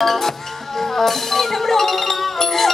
ไอ้น้ำรง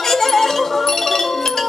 ไอ้แล้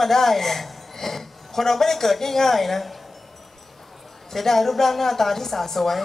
มาได้เนี่ยคนเราไม่ได้เกิดง่ายๆนะเสียดายรูปร่างหน้าตาที่สาสวย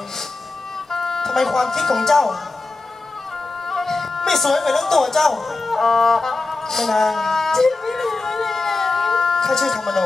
ทำไมความคิดของเจ้า ไม่สวยเหมือนทั้งตัวเจ้าแม่นางข้าชื่อธรรมโน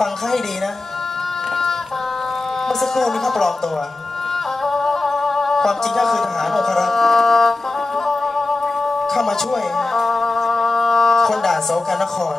ฟังข้าให้ดีนะ เมื่อสักครู่นี้ข้าปลอมตัว ความจริงก็คือทหารองครักษ์ข้ามาช่วย โสกันนคร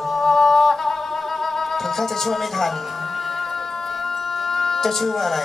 ถึงข้าจะช่วยไม่ทัน เจ้าชื่อว่าอะไร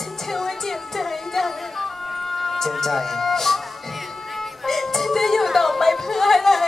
ฉันเชื่อว่าเจียมใจจ้ะเจนใจ ฉันจะอยู่ต่อไปเพื่ออะไร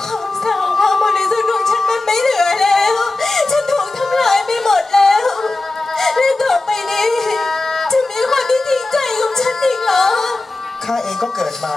ความเศร้าความบริสุทธิ์ของฉันมันไม่เหลือแล้ว ฉันถูกทำลายไปหมดแล้วและต่อไปนี้จะมีคนที่จริงใจกับฉันอีกเหรอ ข้าเองก็เกิดมา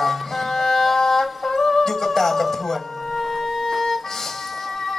อยู่กับดาวกับทวน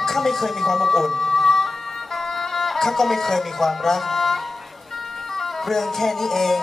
ข้าไม่เคยมีความอบอุ่น ข้าก็ไม่เคยมีความรัก เรื่องแค่นี้เอง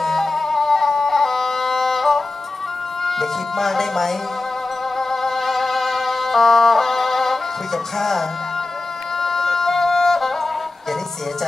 อย่าคิดมากได้ไหม คุยกับข้า อย่าได้เสียใจ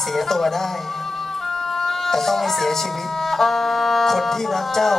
เสียตัวได้ แต่ต้องไม่เสียชีวิต คนที่รักเจ้า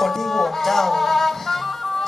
คนที่ ห่วงเจ้า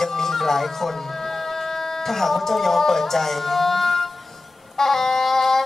ยังมีอีกหลายคน ถ้าหากว่าเจ้ายอมเปิดใจ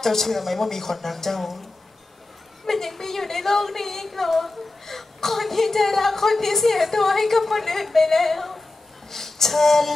เจ้าเชื่อไหมว่ามีคนรักเจ้า มันยังมีอยู่ในโลกนี้อีกเหรอ คนที่จะรักคนที่เสียตัวให้กับคนอื่นไปแล้ว ฉัน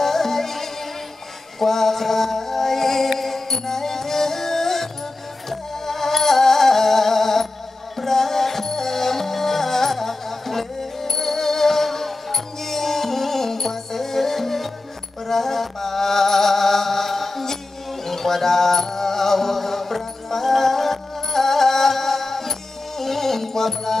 មកណា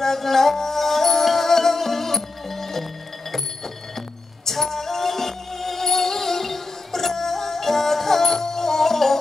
រកណាឆានប្រាថ្នា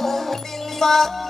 ពីមក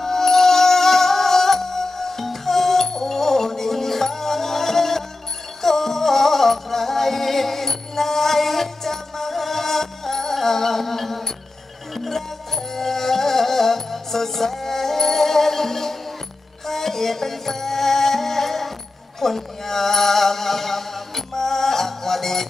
ดิน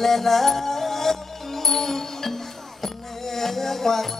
และน้ำเหนืนื้อกว่าค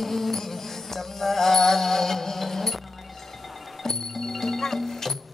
ำจำนาน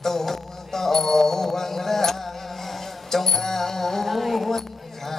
ตัวต่อวังร่างจงเอาวันไข่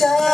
จา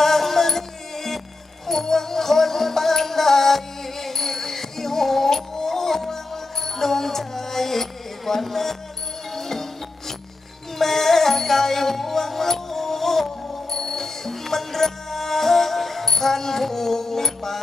พันผูกมิปา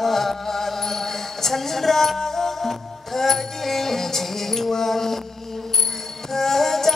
นฉันรักเธอยิ่งชีวัน เธอ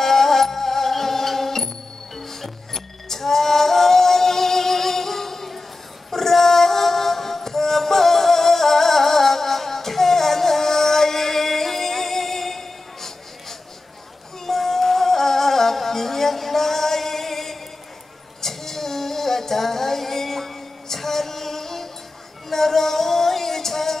ร้อยชัง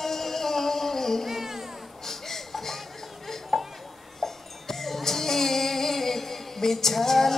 ที่บิดฉัน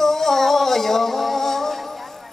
ก็ยอม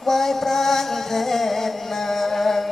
ไว้ปรานแทนนาง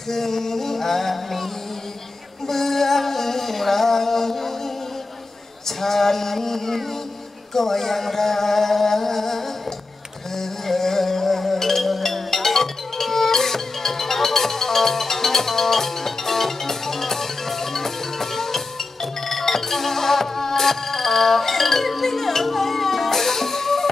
ถึงอาจมีเบื้องหลัง ฉันก็ยังรักเธอ จะ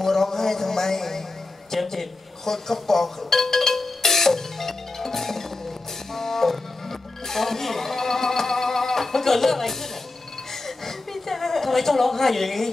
มัวร้องไห้ทำไม เจมส์จิตคนเขาปอกน้องพี่มันเกิดเรื่องอะไรขึ้นอะพี่จ๋าทำไมเจ้าร้องไห้อยู่อย่างนี้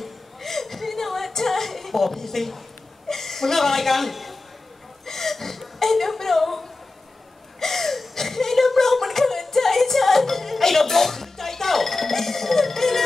พี่นวัดชัยบอกพี่สิ มันเรื่องอะไรกัน ไอ้น้ำรงไอ้น้ำรงมันขืนใจฉัน ไอ้ดำรงใจเจ้าไม่เหล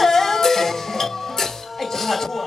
ไอ้ชาชั่ว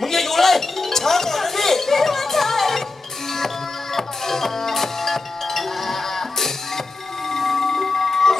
มึงอย่าอยู่เลยช้าก่อนนะพี่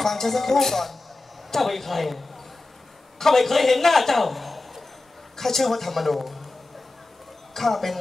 ฟังฉันสักครู่ก่อน เจ้าเป็นใครข้าไม่เคยเห็นหน้าเจ้า ข้าชื่อว่าธรรมโด ข้าเป็น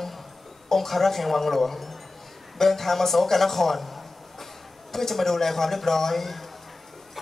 องครักษ์แห่งวังหลวง เดินทางมาโสกันนคร เพื่อจะมาดูแลความเรียบร้อย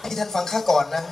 พี่ท่านฟังข้าก่อนนะ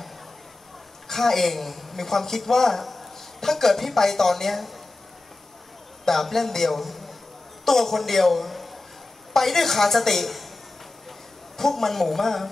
ข้าเองมีความคิดว่า ถ้าเกิดพี่ไปตอนเนี้ยดาบเล่มเดียว ตัวคนเดียว ไปด้วยขาดสติ พวกมันหมู่มาก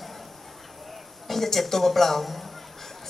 พี่จะเจ็บตัวเปล่า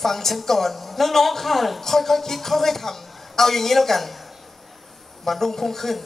ฟังฉันก่อน แล้วน้องข้าล่ะค่อยๆคิดค่อยๆทำเอาอย่างนี้แล้วกันวันรุ่งพุ่งขึ้น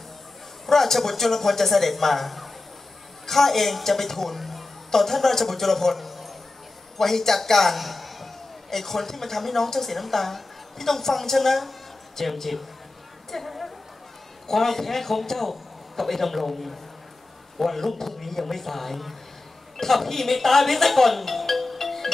ราชบุตรจุลพลจะเสด็จมา ข้าเองจะไปทูลต่อท่านราชบุตรจุลพล ว่าให้จัดการไอ้คนที่มันทำให้น้องเจ้าเสียน้ำตา พี่ต้องฟังฉันนะ เจมส์จิตจ๋าความแค้นของเจ้ากับไอ้ดำรง วันรุ่งพรุ่งนี้ยังไม่สาย ถ้าพี่ไม่ตายไปซะก่อน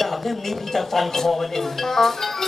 ดาบเล่มนี้พี่จะฟันคอมันเอง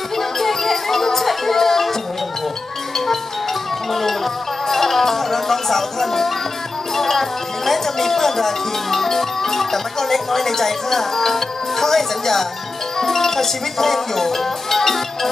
พี่ต้องแก้แค้นให้ลูกฉันด้วยนะเจ้าไม่ต้องห่วงธรรมนูญข้ารักน้องสาวท่านถึงแม้จะมีเปื้อนราคีแต่มันก็เล็กน้อยในใจข้าข้าถ้าชีวิตเขายังอยู่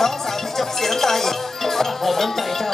น้องสาวพี่จะไม่เสียน้ำตาอีกข้าขอน้ำใจเจ้า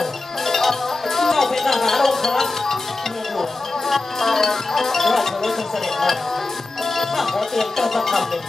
เจ้าเป็นทหารองครักษ์เมืองหลวงราชรถจะเสด็จมาข้าขอเตือนเจ้าสักคำหนึ่ง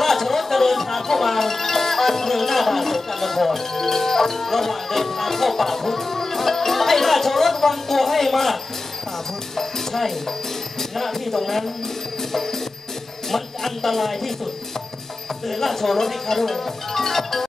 ราชรถจะเดินทางเข้ามาเมืองหน้าด่านสงการนครระหว่างเดินทางเข้าป่าพุทธให้ราชรถวางตัวให้มากป่าพุทธใช่หน้าที่ตรงนั้น มันอันตรายที่สุดเตือนราชโรสให้ข้าด้วย